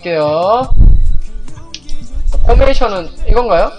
할게요. 포메이션은 이건가요?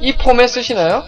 이 폼에 쓰시나요?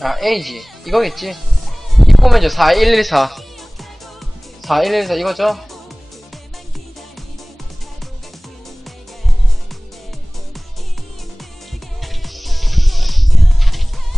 아, 에이지. 이거겠지. 이 이제 4114. 4114 이거죠?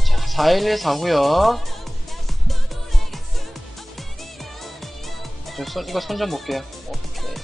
자, 4114고요 저 손, 이거 손좀 볼게요. 오케이.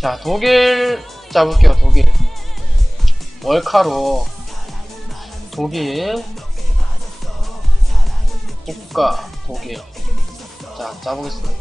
자, 독일 짜볼게요, 독일. 월카로. 독일. 국가, 독일. 자, 짜보겠습니다.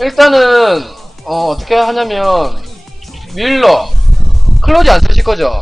일단은, 어, 어떻게 하냐면, 밀러. 클로즈 안 쓰실 거죠?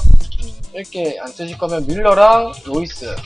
이렇게 안 쓰실 거면 밀러랑 로이스.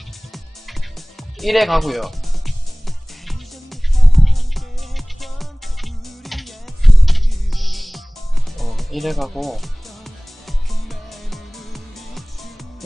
1에 가고요 어, 1에 가고.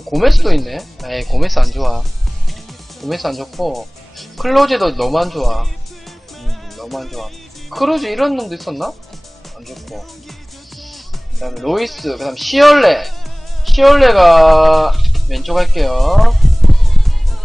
고메스도 있네? 에이, 고메스 안 좋아. 고메스 안 좋고, 클로즈도 너무 안 좋아. 음, 너무 안 좋아. 크루즈 이런 놈도 있었나? 안 좋고. 그 다음에 로이스, 그 다음 시얼레. 시얼레가 왼쪽 할게요.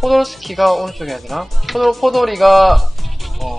포돌스키가 오른쪽에 해야 되나? 포돌, 포돌이가, 어,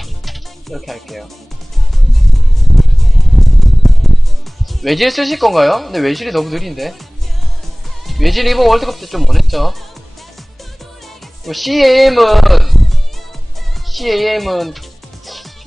이렇게 할게요. 외질 쓰실 건가요? 근데 외질이 너무 느린데. 외질 이번 월드컵 때좀 못했죠. CAM은, CAM은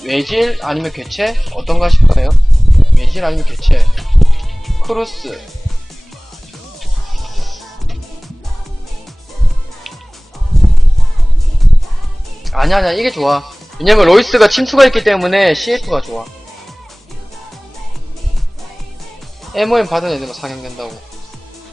외질 아니면 교체? 어떤가 싶어요. 외질 아니면 교체. 크루스. 아니야, 아니야, 이게 좋아. 왜냐면 로이스가 침투가 있기 때문에 CF가 좋아. MOM 받은 애들만 상향된다고.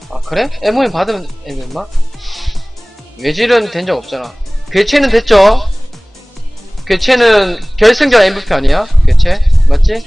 아, 그래? MOM 받은 애들만? 외질은 된 적 없잖아. 괴체는 됐죠? 괴체는 결승전 MVP 아니야? 괴체? 맞지?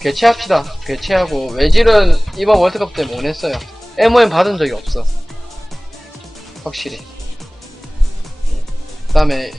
괴체합시다. 괴체하고 외질은 이번 월드컵 때 못 했어요. MOM 받은 적이 없어. 확실히. 그 다음에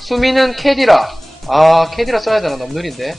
수미는 캐디라. 아 캐디라 써야 되나 너무 느린데.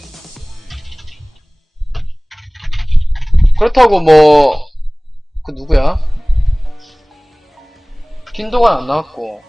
그렇다고 뭐 그 누구야? 김도관 안 나왔고.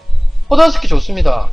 호던스키 좋습니다.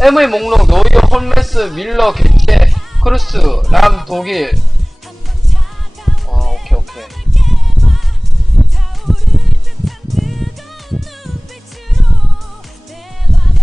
M의 목록 노이어 홀메스 밀러 개체 크루스 람 독일. 아 오케이 오케이.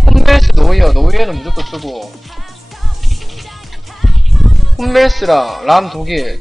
홈멜스 노이어. 노이어는 무조건 쓰고. 홈멜스랑 람 독일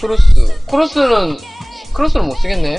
크루스 크루스는 크루스는 못 쓰겠네.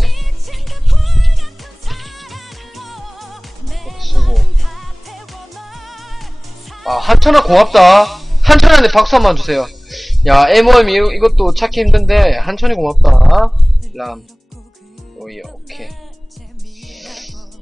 쓰고. 아 한천아 고맙다. 한천한테 박수 한 번 주세요. 야 MOM 이, 이것도 찾기 힘든데 한천이 고맙다. 람. 오이어 오케이.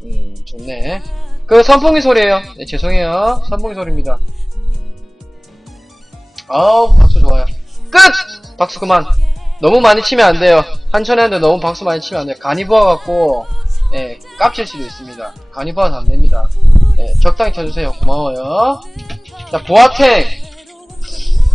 음 좋네. 그 선풍기 소리에요. 네, 죄송해요. 선풍기 소리입니다. 아우 박수 좋아요. 끝! 박수 그만 너무 많이 치면 안 돼요. 한천한테 너무 박수 많이 치면 안 돼요. 간이 부어갖고 예, 깝칠 수도 있습니다. 간이 부어서 안 됩니다. 예, 적당히 쳐주세요. 고마워요. 자 보아탱.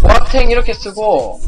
보아탱 이렇게 쓰고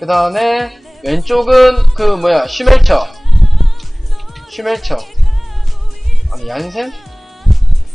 그 다음에 왼쪽은 그 뭐야 슈멜처. 슈멜처. 아니 얀센?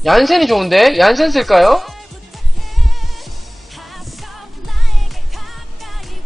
얀센이 좋은데? 얀센 쓸까요?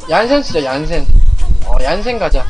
얀센 쓰자 얀센 어 얀센 가자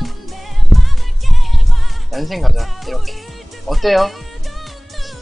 얀센 가자 이렇게 어때요?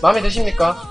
마음에 드십니까?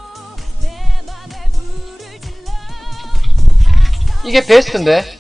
이게 베스트인데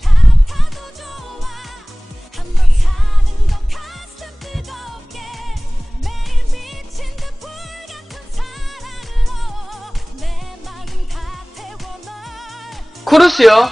크루스요?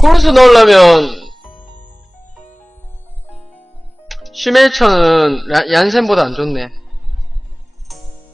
크루스 넣으려면 야- 얀센보다 안 좋네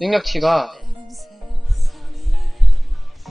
능력치가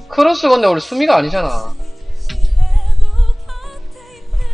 크루스 건데 원래 수미가 아니잖아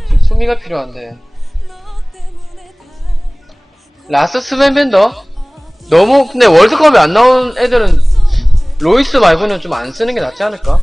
지금 수미가 필요한데 라스 스벤벤더? 너무 근데 월드컵에 안 나온 애들은 로이스 말고는 좀 안 쓰는 게 낫지 않을까?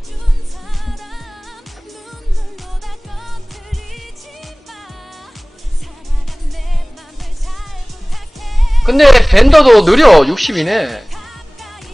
근데 벤더도 느려 60이네.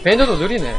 벤더도 느리네.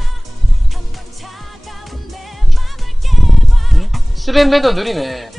응? 스벤 벤더 느리네.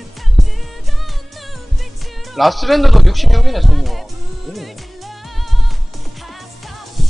라스 벤더도 66이네 성우. 느리네.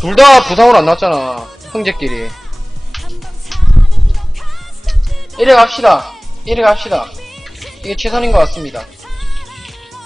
둘 다 부상으로 안 났잖아 형제끼리. 이래 갑시다. 이래 갑시다. 이게 최선인 것 같습니다.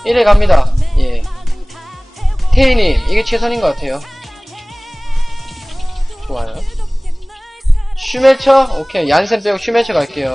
이래 갑니다. 예 태희님 이게 최선인 것 같아요. 좋아요. 슈메처? 오케이 얀센 빼고 슈메처 갈게요.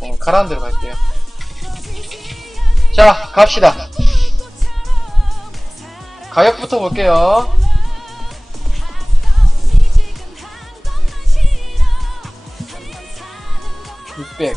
어, 대로 갈게요. 자 갑시다. 가격부터 볼게요. 600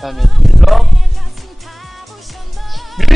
다음에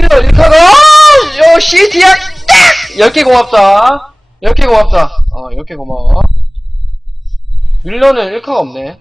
밀러 일카가 요 CT야! 딱 10개 고맙다. 10개 고맙다. 어 10개 고마워. 밀러는 1카가 없네.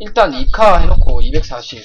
일단 2카 해놓고 240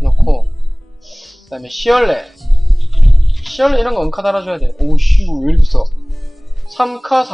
넣고 그 다음에 시얼레. 시얼레 이런 거 은카 달아줘야 돼. 오씨 왜 이렇게 비싸? 3카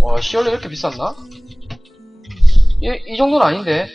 450와 시얼레 이렇게 비쌌나? 이, 이 정도는 아닌데.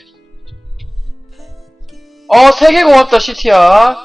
어 3개 고맙다 시티야.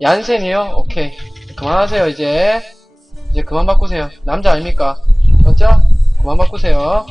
얀센이요? 오케이. 그만하세요 이제. 이제 그만 바꾸세요. 남자 아닙니까? 맞죠? 그만 바꾸세요.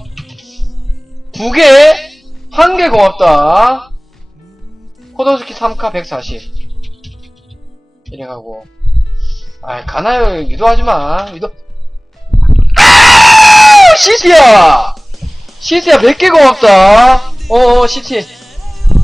두 개? 한 개 고맙다. 호도즈키 3카 140 이래가고. 아 가나요? 유도하지 마. 유도. 아! 시티야 시티야 100개 고맙다 어 시티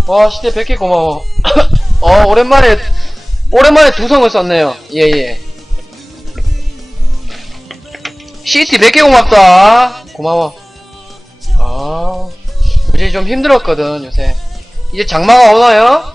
와 시티 100개 고마워 어 오랜만에 오랜만에 두성을 썼네요 예예 시티 100개 고맙다 고마워 아 요새 좀 힘들었거든 요새 이제 장마가 오나요?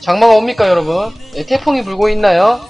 장마가 옵니까 여러분? 예, 태풍이 불고 있나요?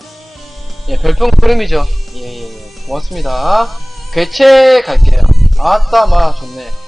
예, 별풍 구름이죠. 예, 예, 예. 고맙습니다. 괴체 갈게요. 아따, 마, 좋네.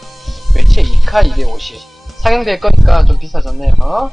괴체 2카 250. 상향될 거니까 좀 비싸졌네요.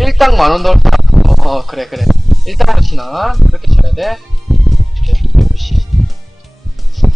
일당 만원 더, 어, 그래, 그래. 일당으로 치나? 그렇게 쳐야 돼? 오케이, 250.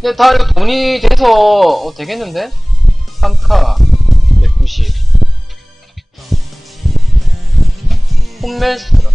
근데 다 이거 돈이 돼서, 어, 되겠는데? 3카 190. 홈멜스트라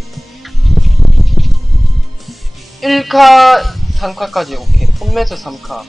1카 3카까지 오케이 홈멜스 3카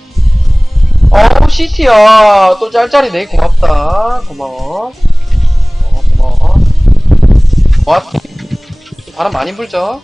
어우 시티야. 또 짤짤이 내기 고맙다. 고마워. 어 고마워. 와 바람 많이 불죠?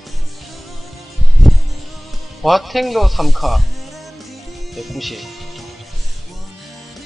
와탱도 3카. 190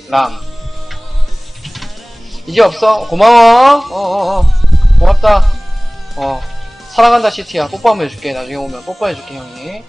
람. 이제 없어? 고마워. 어어 어. 고맙다. 어. 사랑한다 시티야. 뽀뽀 한번 해줄게. 나중에 오면 뽀뽀 해줄게 형이.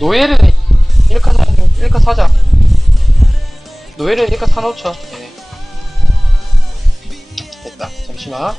노예를 1카 사 1카 사자. 노예를 1카 사놓죠. 예. 됐다. 잠시만.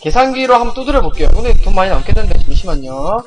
계산기로 한번 두드려 볼게요. 근데 돈 많이 남겠는데 잠시만요.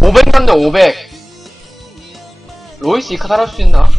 (500) 남네 (500) 로이스 2카 달할 수 있나?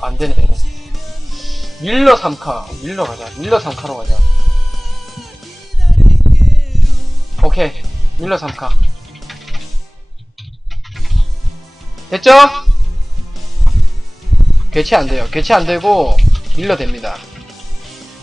안 되네. 밀러 3카. 밀러 가자. 밀러 3카로 가자. 오케이. 밀러 3카. 됐죠? 개체 안 돼요. 개체 안 되고, 밀러 됩니다.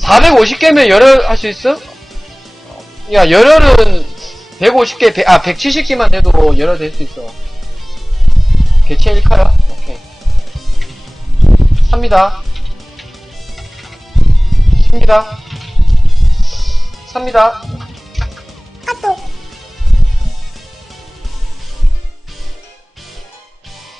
450개면 열혈 할 수 있어? 야, 열혈은 150개, 100, 아, 170개만 돼도 열혈 될 수 있어. 개체 1카요? 오케이. 삽니다. 삽니다. 삽니다.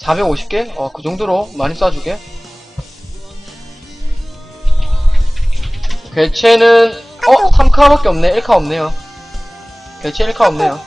450개? 어, 그 정도로 많이 쏴주게. 개체는, 어, 3카밖에 없네. 1카 없네요. 개체 1카 없네요.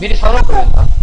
미리 사놓을 거였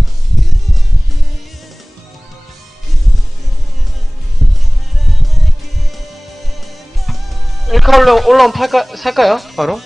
나? 일카 올라, 올라오면 팔까, 살까요? 바로?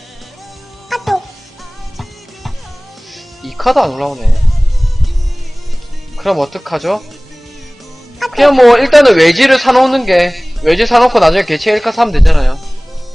아또 2카도 안 올라오네. 그럼 어떡하죠? 그냥 뭐, 일단은 외지를 사놓는 게, 외지 사놓고 나중에 개체 1카 사면 되잖아요.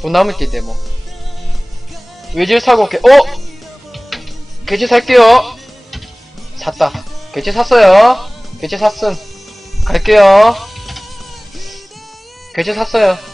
돈 남을 때, 뭐. 외지를 사고, 개, 어? 개체 살게요. 샀다. 개체 샀어요. 개체 샀음. 갈게요. 개체 샀어요.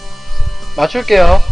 맞출게요.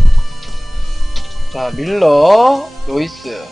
자, 밀러, 로이스.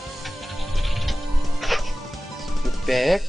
600.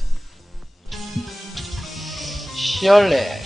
시얼레.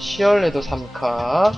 시얼레도 3카.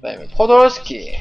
그 다음에 포돌스키.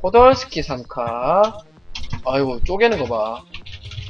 포돌스키 3카. 아이고, 쪼개는 거 봐.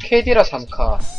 케디라 3카.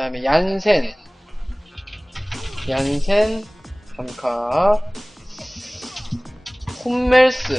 다음에 얀센. 얀센 3카. 홈멜스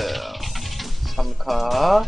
3카.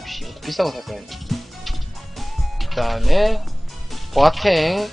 혹시 이것도 비싼 거 살 거예요. 그 다음에 보아탱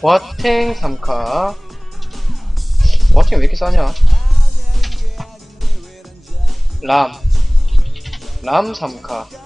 보아탱 3카 보아탱 왜 이렇게 싸냐 람. 람 3카.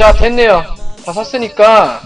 자, 됐네요. 다 샀으니까,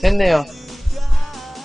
됐네요.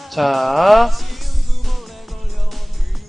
자,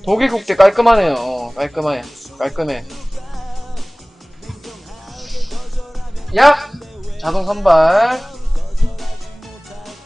독일 국대 깔끔하네요. 어, 깔끔해. 깔끔해. 약! 자동 선발.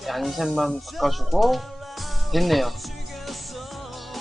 얀센만 바꿔주고, 됐네요.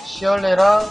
시얼레랑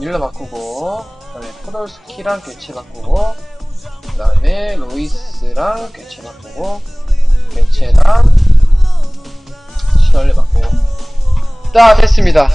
밀러 바꾸고, 그 다음에 포돌스키랑 교체 바꾸고, 그 다음에 로이스랑 교체 바꾸고, 교체랑 시얼레 바꾸고. 자, 됐습니다.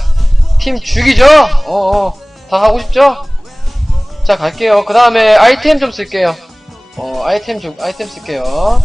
팀 죽이죠? 어어. 다 하고 싶죠? 자, 갈게요. 그 다음에 아이템 좀 쓸게요. 어, 아이템 좀, 아이템 쓸게요.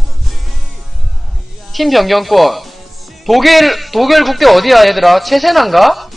팀 변경권. 독일, 독일 국대 어디야, 얘들아? 체세나인가?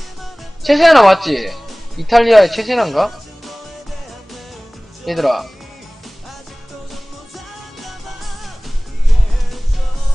체세나 맞지? 이탈리아의 체세나인가? 얘들아.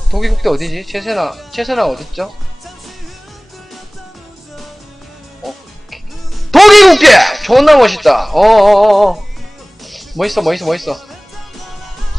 독일 국대 어디지? 체세나, 체세나 어딨죠? 오케이. 독일 국대! 존나 멋있다. 어어어어. 멋있어, 멋있어, 멋있어.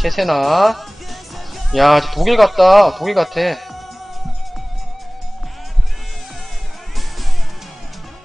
체세나. 야, 저 독일 같다. 독일 같아.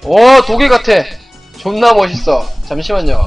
오, 독일 같아. 존나 멋있어. 잠시만요.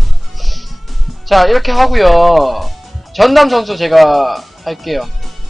자, 이렇게 하고요. 전남 선수 제가 할게요.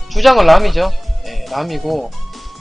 주장은 람이죠. 네, 람이고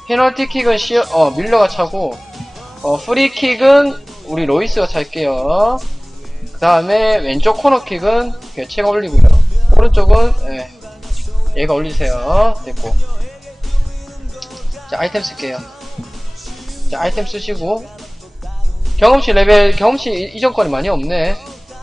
페널티킥은 시, 어, 밀러가 차고 어, 프리킥은 우리 로이스가 찰게요. 그 다음에 왼쪽 코너킥은 개체가 올리고요. 오른쪽은 예, 얘가 올리세요. 됐고. 자, 아이템 쓸게요. 자, 아이템 쓰시고 경험치 레벨 경험치 이- 이전권이 많이 없네.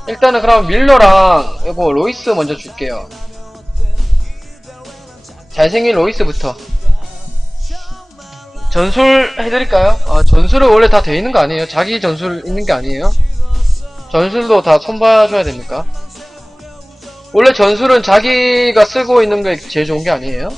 일단은 그럼 밀러랑 이거 로이스 먼저 줄게요. 잘생긴 로이스부터. 전술 해드릴까요? 아, 전술은 원래 다 돼 있는 거 아니에요? 자기 전술 있는 게 아니에요? 전술도 다 손봐줘야 됩니까? 원래 전술은 자기가 쓰고 있는 게 제일 좋은 게 아니에요?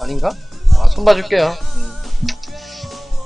아닌가? 아, 손봐줄게요. 음.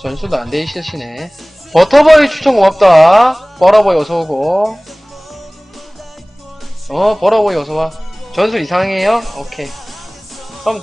전술도 안 돼 있으시네. 버터보이 추천 고맙다. 버러보이 어서오고. 어, 버러보이 어서와. 전술 이상해요? 오케이.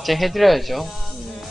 제 해드려야죠. 음.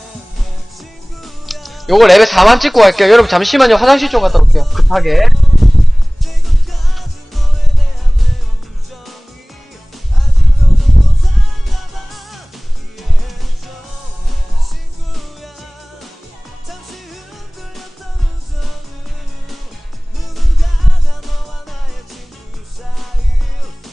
요거 레벨 4만 찍고 갈게요. 여러분 잠시만요. 화장실 좀 갔다 올게요. 급하게.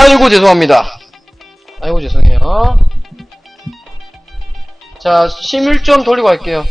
아이고 죄송합니다. 아이고 죄송해요. 자 심일 좀 돌리고 갈게요.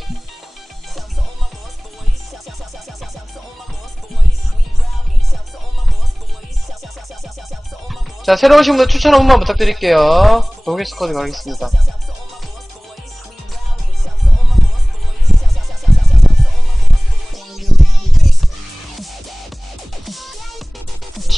자 새로운 신분 추천 한 번만 부탁드릴게요. 독일 스쿼드 가겠습니다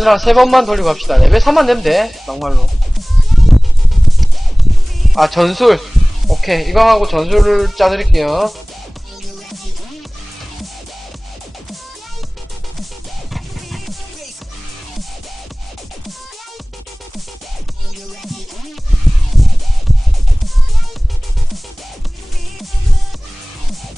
한세 번만 돌리고 갑시다. 레벨 3만 내면 돼 막말로. 아 전술. 오케이 이거 하고 전술을 짜드릴게요.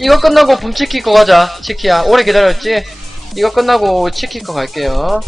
이거 끝나고 붐치키 거 가자 치키야 오래 기다렸지? 이거 끝나고 치키 거 갈게요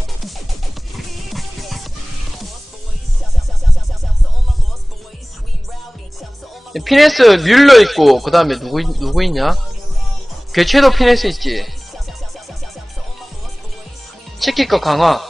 피네스 뮬러 있고 그 다음에 누구 있- 누구 있냐? 괴체도 피네스 있지. 치키 거 강화.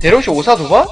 대로시 오사 두 번?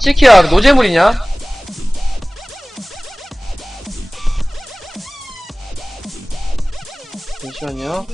치키야 노재물이냐? 잠시만요.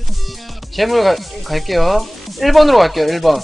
재물 가, 갈게요. 1번으로 갈게요, 1번.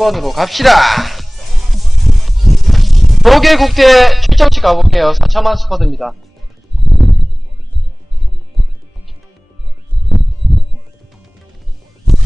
2번으로 갑시다. 독일 국대 출장치 가볼게요. 4천만 스쿼드입니다.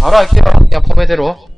바로 할게요. 그냥 포메대로.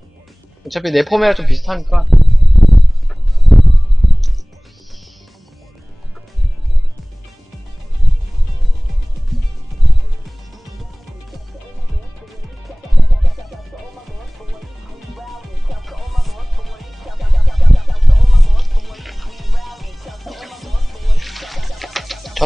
어차피 내 포메랑 좀 비슷하니까.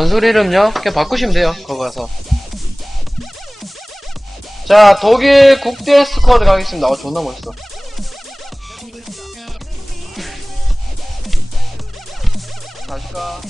전술 이름요? 그냥 바꾸시면 돼요. 거기 가서. 자, 독일 국대 스쿼드 가겠습니다. 어, 존나 멋있어. 다시 가.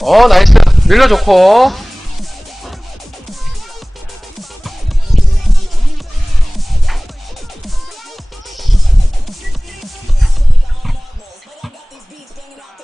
어, 나이스. 밀러 좋고.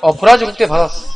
어, 브라질 국대 받았어.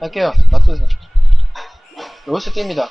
할게요. 놔두세요. 여기서 뜁니다.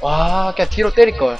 와, 그냥 뒤로 때릴걸.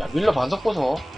야, 밀러 반석 보소.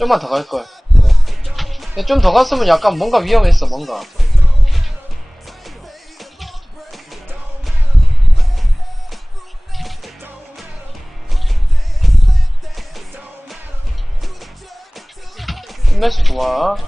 좀만 더 갈걸. 좀 더 갔으면 약간 뭔가 위험했어, 뭔가. 스매스 좋아.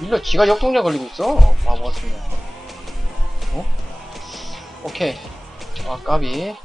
밀러 지가 역동력 걸리고 있어. 바보 같으면. 어? 오케이. 아, 까비.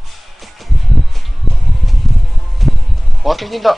와, 땡긴다.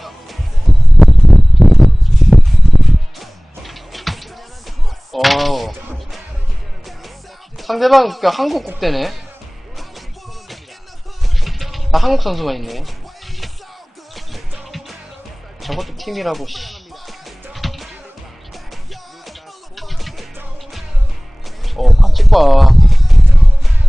어우. 상대방, 그 한국 국대네. 다 한국 선수가 있네. 저것도 팀이라고, 씨. 어, 반칙 봐.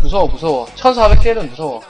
무서워, 무서워. 1400대는 무서워.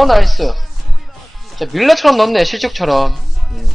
아우, 나이스. 진짜 밀라처럼 넣네, 실적처럼. 음.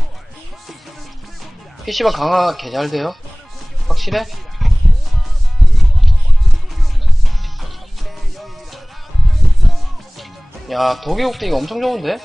PC방 강화 개잘 돼요? 확실해? 야, 독일 국대가 엄청 좋은데?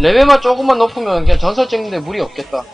레벨만 조금만 높으면 그냥 전설 찍는데 무리 없겠다.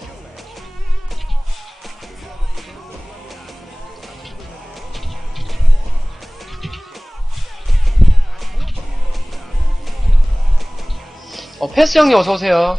어, 패스 형님 어서오세요.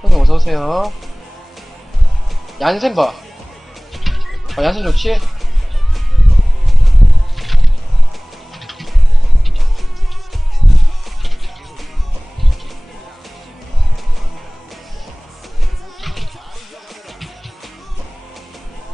형님 어서오세요. 얀센 봐. 어, 얀센 좋지?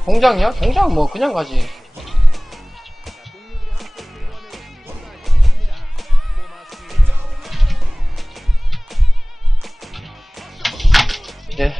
공장이야? 공장 뭐 그냥 가지.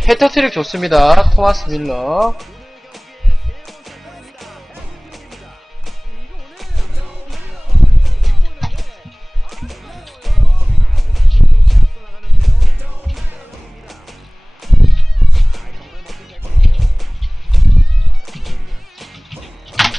헤터 트릭 좋습니다. 토마스 밀러.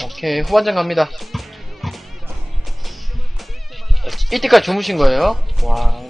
오케이, 후반전 갑니다. 이때까지 주무신 거예요? 와,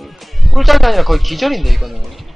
꿀잠이 아니라 거의 기절인데, 이거는.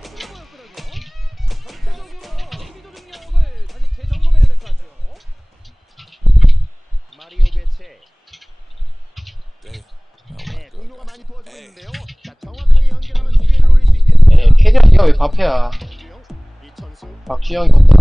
박주영이 온다.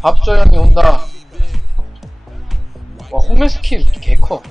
밥조영이 온다. 와, 홈런 스킬 개커.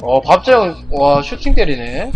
어, 밥조영, 와, 슈팅 때리네.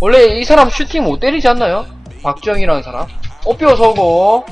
원래 이 사람 슈팅 못 때리지 않나요? 박주영이라는 사람. 옷비워서 오고.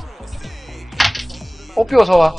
옷비워서 와.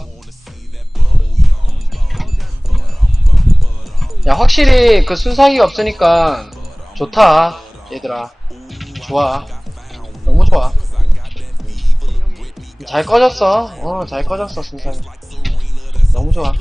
야, 확실히 그 순삭이가 없으니까 좋다. 얘들아. 좋아. 너무 좋아. 잘 꺼졌어. 어, 잘 꺼졌어, 순삭이. 너무 좋아.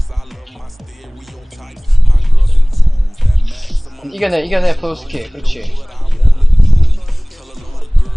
이겨내, 이겨내, 프로스키. 그렇지.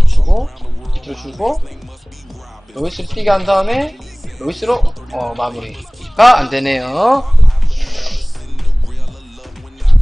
주고, 밑으로 주고, 로이스를 뛰게 한 다음에, 로이스로, 어, 마무리가 안 되네요.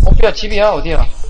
오피야, 집이야, 어디야?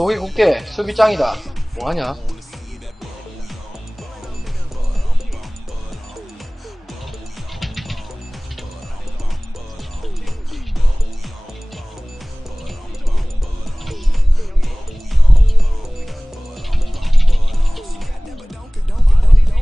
독일 국대, 수비 짱이다. 뭐하냐?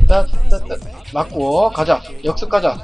따, 따, 따. 맞고, 가자. 역습 가자.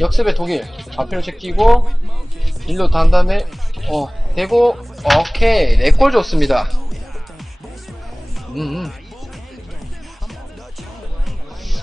역습에 독일. 좌표를 제끼고, 일로 단 다음에, 어, 대고, 오케이. 네골 좋습니다. 음, 음.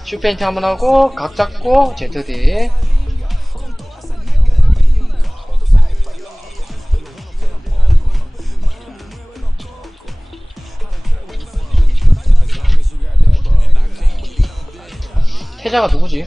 슈페인트 한번 하고, 각 잡고, ZD. 태자가 누구지?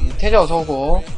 음, 태자 어서 오고.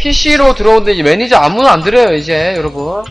PC로 들어오는데 이제 매니저 아무나 안 드려요, 이제, 여러분.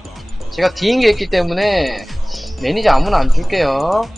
제가 D인 게 있기 때문에 매니저 아무나 안 줄게요.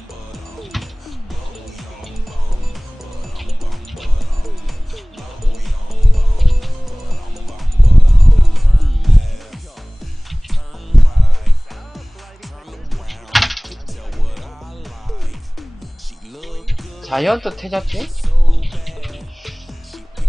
자이언트 태자지?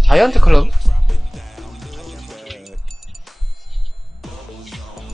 자이언트 클럽?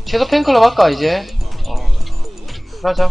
최소 팬클럽 할까 이제? 어. 그러자.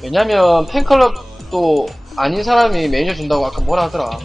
왜냐면 팬클럽도 아닌 사람이 매니저 준다고 아까 뭐라 하더라.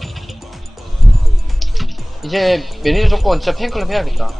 이제 매니저 조건 진짜 팬클럽 해야겠다.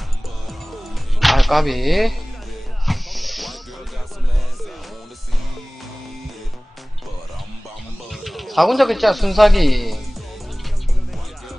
아 까비. 사군자 글자 순삭이.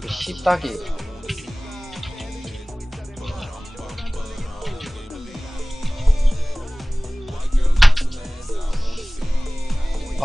그 십따기.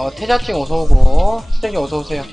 어, 태자찡 어서오고, 스테이 어서오세요.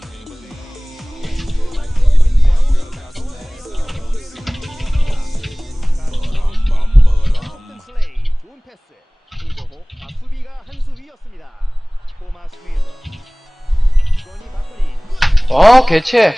와, 개체.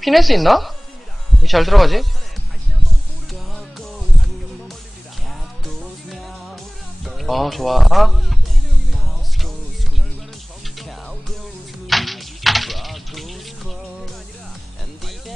피네스 있나? 이잘 들어가지? 아, 좋아.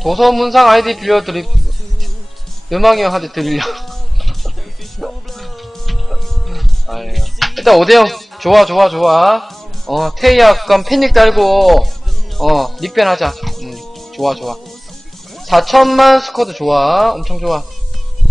도서 문상 아이디 빌려드리, 음악이 형한테 드리려. 아유. 일단 5대0. 좋아, 좋아, 좋아. 어, 테이야, 그럼 팬닉 달고, 어, 닉변 하자. 음, 좋아, 좋아. 4천만 스쿼드 좋아. 엄청 좋아.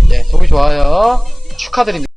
네, 속이 좋아요. 축하드립니다.